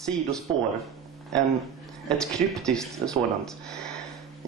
sidospår. En, ett kryptiskt sådant.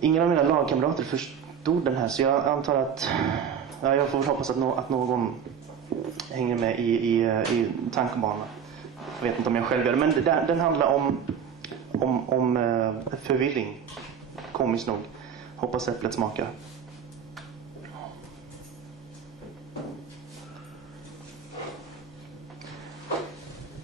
Ingen av mina lagkamrater förstod den här så jag antar att ja, jag får hoppas att, no, att någon hänger med i, i, i tankebanan. Jag vet inte om jag själv gör det. Men den, den handlar om, om, om eh, förvirring. Komiskt nog. Hoppas äpplet smakar.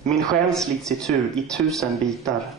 Min själ slits i tur i tusen bitar.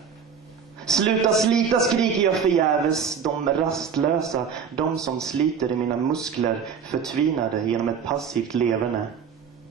Sluta slita skriker jag förgäves, de rastlösa, de som sliter i mina muskler, förtvinade genom ett passivt leverne.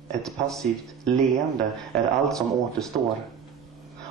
Ett passivt leende är allt som återstår.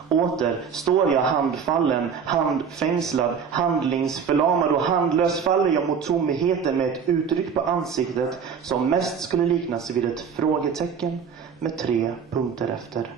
Åter står jag handfallen, handfängslad, handlingsförlamad och handlös faller jag mot tomheten med ett uttryck på ansiktet som mest skulle liknas vid ett frågetecken med tre punkter efter.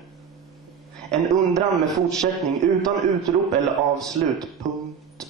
En undran med fortsättning utan utrop eller avslut. Punkt.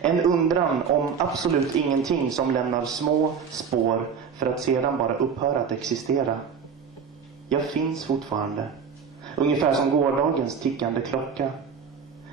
En undran om absolut ingenting som lämnar små spår för att sedan bara upphöra att existera. Jag finns fortfarande. Ungefär som gårdagens tickande klocka.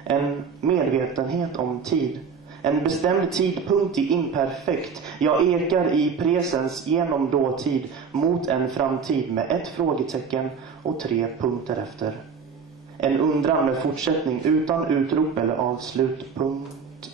En medvetenhet om tid. En bestämd tidpunkt i imperfekt. Jag ekar i presens genom dåtid mot en framtid med ett frågetecken och tre punkter efter. En undran med fortsättning utan utrop eller avslut. Punkt.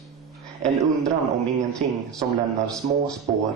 En undran om ingenting som lämnar små spår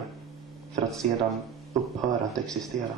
för att sedan upphöra att existera.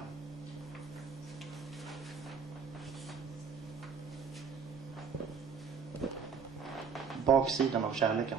Baksidan av kärleken.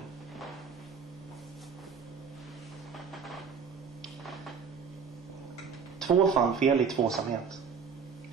Två fann fel i tvåsamhet.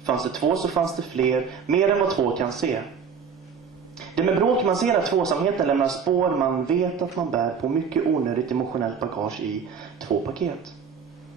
Fanns det två så fanns det fler, mer än vad två kan se. Det med bråk man ser att tvåsamheten lämnar spår man vet att man bär på mycket onödigt emotionellt bagage i två paket.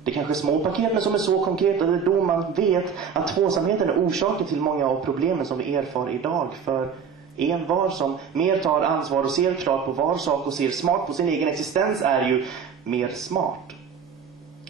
Det är kanske är små paket men som är så konkreta. Det är då man vet att tvåsamheten är orsaken till många av problemen som vi erfar idag. För en var som mer tar ansvar och ser klart på var sak och ser smart på sin egen existens är ju mer smart.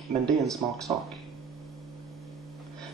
Men det är en smaksak.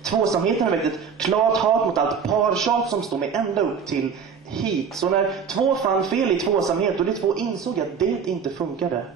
Tvåsamheten har väckt ett klart hat mot allt partjat som står mig ända upp till hit. Så när två fann fel i tvåsamhet och de två insåg att det inte funkade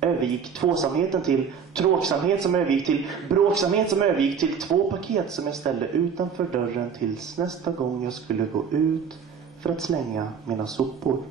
övergick tvåsamheten till tråksamhet som övergick till bråksamhet som övergick till två paket som jag ställde utanför dörren tills nästa gång jag skulle gå ut för att slänga mina sopor.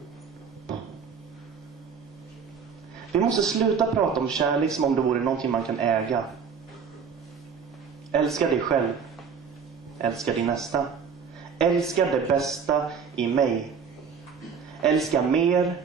Vi måste sluta prata om kärlek som om det vore någonting man kan äga. Älska dig själv. Älska din nästa. Älska det bästa i mig. Älska mer.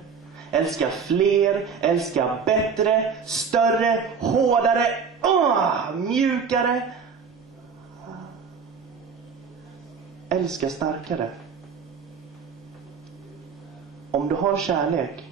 Älska fler. Älska bättre. Större. Hårdare. Oh, mjukare. Älska starkare. Om du har kärlek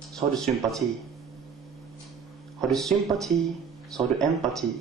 så har du sympati. Har du sympati så har du empati.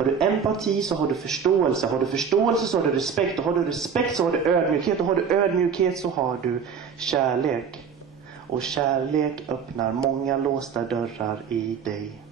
Har du empati så har du förståelse. Har du förståelse så har du respekt. Och har du respekt så har du ödmjukhet. Och har du ödmjukhet så har du kärlek. Och kärlek öppnar många låsta dörrar i dig.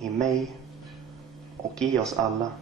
I mig. Och i oss alla.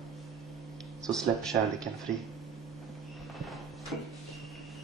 Så släpp kärleken fri.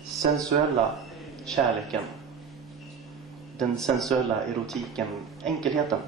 Sensuella kärleken. Den sensuella erotiken. Enkelheten.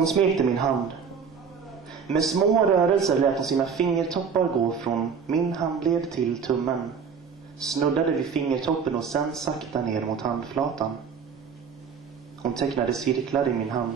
Hon smekte min hand. Med små rörelser lät hon sina fingertoppar gå från min handled till tummen. Snuddade vid fingertoppen och sen sakta ner mot handflatan. Hon tecknade cirklar i min hand.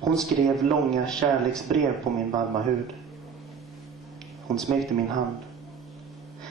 Hon skrev långa kärleksbrev på min varma hud. Hon smekte min hand.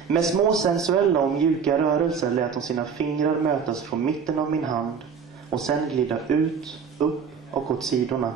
Med små sensuella och mjuka rörelser lät hon sina fingrar mötas från mitten av min hand och sen glida ut, upp och åt sidorna.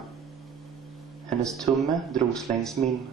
Hennes tumme drogs längs min.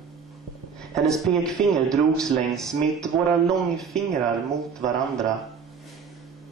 Hennes pekfinger drogs längs mitt, våra långfingrar mot varandra.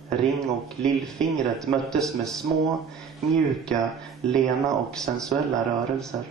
Ring och lillfingret möttes med små, mjuka, lena och sensuella rörelser.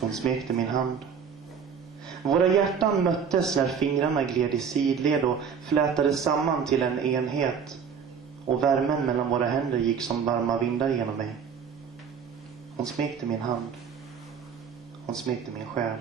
Hon smekte min hand. Våra hjärtan möttes när fingrarna gled i sidled och flätades samman till en enhet och värmen mellan våra händer gick som varma vindar genom mig. Hon smekte min hand. Hon smekte min själ.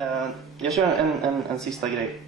Uh, jag kör en, en, en sista grej.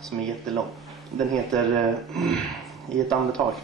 Som är jättelång. Den heter uh, I ett andetag.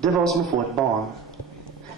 Det var som att få ett barn.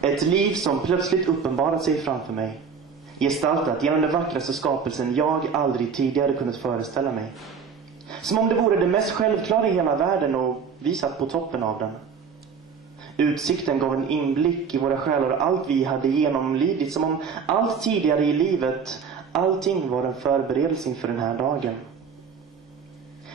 Ett liv som plötsligt uppenbarat sig framför mig. Gestaltat genom den vackraste skapelsen jag aldrig tidigare kunnat föreställa mig. Som om det vore det mest självklara i hela världen och vi satt på toppen av den. Utsikten gav en inblick i våra själar och allt vi hade genomlidit. Som om allt tidigare i livet, allting var en förberedelse inför den här dagen.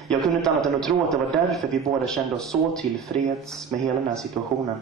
Jag kunde inte annat än att tro att det var därför vi båda kände oss så tillfreds med hela den här situationen.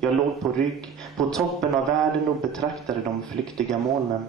Jag låg på rygg, på toppen av världen och betraktade de flyktiga molnen.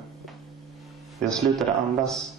Jag slutade andas.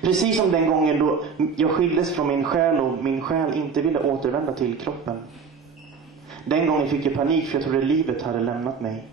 Precis som den gången då jag skildes från min själ och min själ inte ville återvända till kroppen. Den gången fick jag panik för jag trodde livet hade lämnat mig.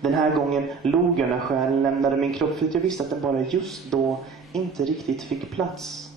Den här gången log jag när själen lämnade min kropp för att jag visste att den bara just då inte riktigt fick plats.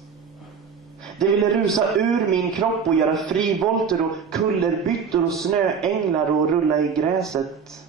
Det ville rusa ur min kropp och göra frivolter och kullerbyttor och snöänglar och rulla i gräset.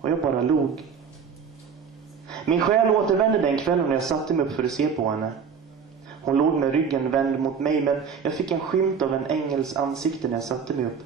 Och jag bara log. Min själ återvände den kvällen när jag satte mig upp för att se på henne. Hon låg med ryggen vänd mot mig, men jag fick en skymt av en ängels ansikte när jag satte mig upp.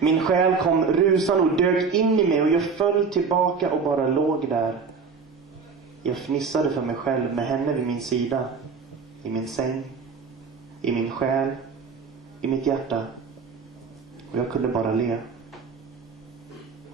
Min själ kom rusande och dök in i mig och jag föll tillbaka och bara låg där. Jag fnissade för mig själv med henne vid min sida, i min säng i min själ, i mitt hjärta. Och jag kunde bara le.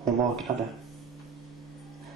Hon vaknade.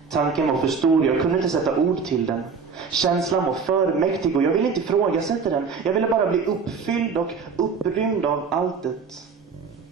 Tanken var för stor, jag kunde inte sätta ord till den. Känslan var för mäktig och jag ville inte ifrågasätta den. Jag ville bara bli uppfylld och upprymd av alltet.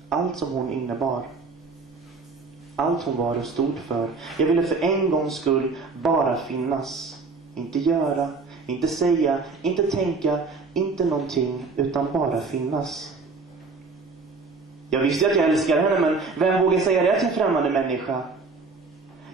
Allt som hon innebar. Allt hon var och stod för. Jag ville för en gångs skull bara finnas. Inte göra, inte säga, inte tänka, inte någonting, utan bara finnas. Jag visste att jag älskar henne, men vem vågar säga det till en främmande människa?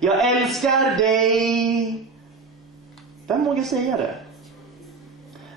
Jag älskar dig! Vem vågar säga det?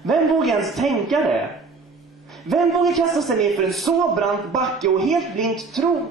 Vem vågar ens tänka det? Vem vågar kasta sig ner för en så brant backe och helt blint tro,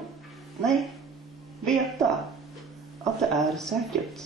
nej, veta att det är säkert?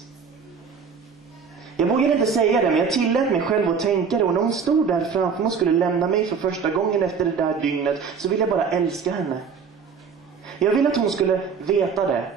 Jag vågade inte säga det, men jag tillät mig själv att tänka det. Och när hon stod där framför mig och skulle lämna mig för första gången efter det där dygnet, så ville jag bara älska henne. Jag ville att hon skulle veta det.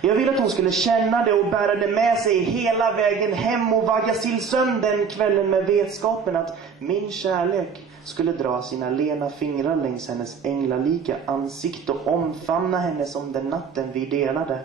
Jag ville att hon skulle känna det och bära det med sig hela vägen hem och vaggas till sömn den kvällen med vetskapen att min kärlek skulle dra sina lena fingrar längs hennes änglalika ansikte och omfamna henne som den natten vi delade.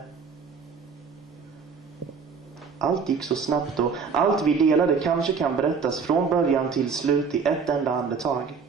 Allt gick så snabbt och allt vi delade kanske kan berättas från början till slut i ett enda andetag.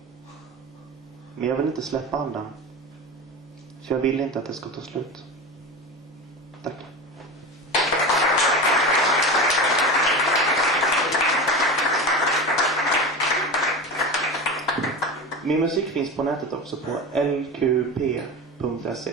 Men jag vill inte släppa andan. För jag vill inte att det ska ta slut. Tack. Min musik finns på nätet också på lqp.se